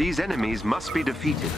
These enemies must be defeated.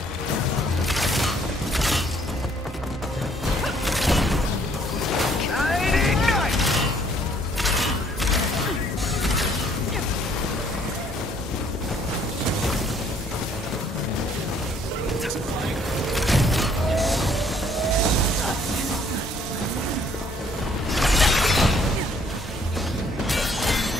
I'm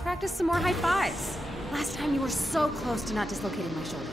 practice some more high fives. Last time you were so close to not dislocating my shoulder.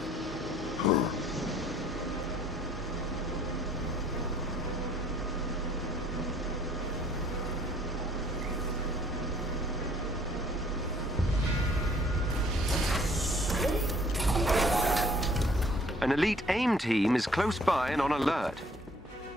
An elite AIM team is close by and on alert.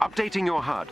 Updating your HUD.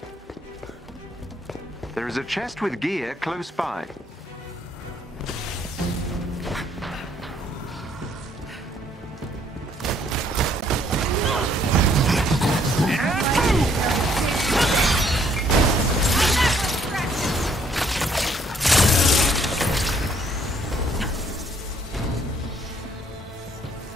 There is a chest with gear close by.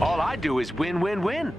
All I do is win, win, win.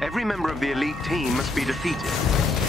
Every member of the elite team must be defeated.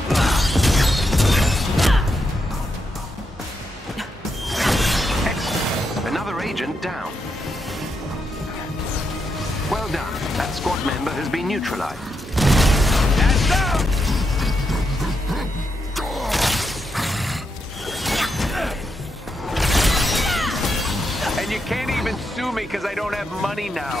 Even sue me because I don't have money now.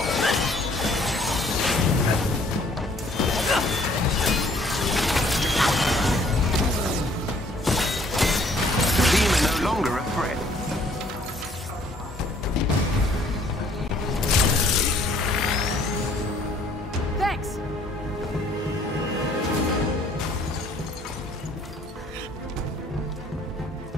Team no longer a threat.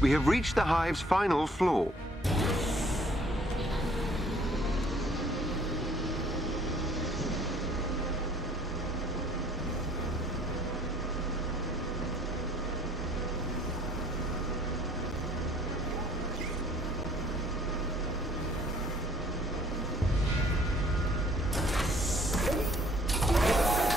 We have reached the hive's final floor.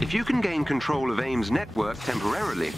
If you can gain control of AIM's network temporarily,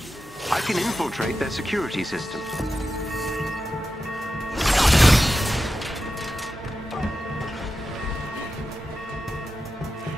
I can infiltrate their security system.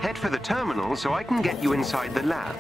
Head for the terminal so I can get you inside the lab.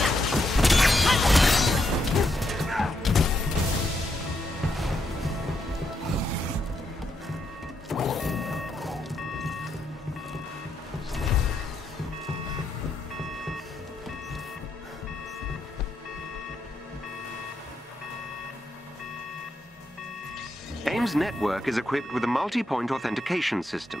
AIM's network is equipped with a multi-point authentication system.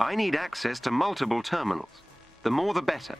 I need access to multiple terminals. The more the better.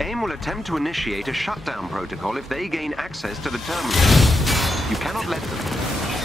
AIM will attempt to initiate a shutdown protocol if they gain access to the terminal. You cannot let them.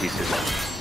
AIM security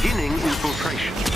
Beginning infiltration. This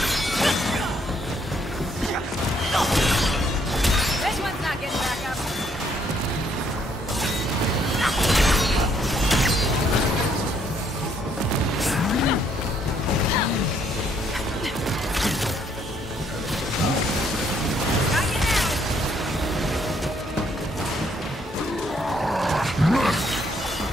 one's not getting back up.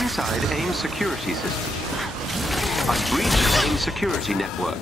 Inside AIM security system. I've breached AIM security network.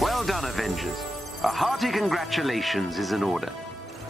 Well done, Avengers. A hearty congratulations is in order.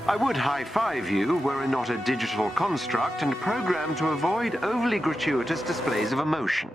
I would high-five you were it not a digital construct and programmed to avoid overly gratuitous displays of emotion.